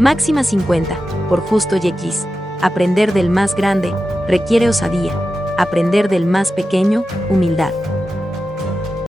Máxima 50, por Justo X. Aprender del más grande requiere osadía. Aprender del más pequeño, humildad.